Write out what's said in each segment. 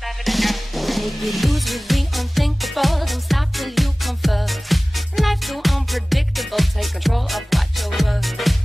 Make lose with unthinkable. Don't stop till you come first. Life's too unpredictable. Take control of what you're worth.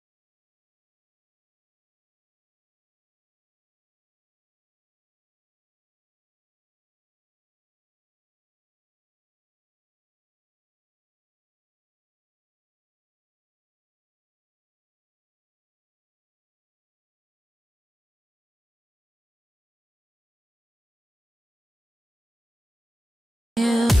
You.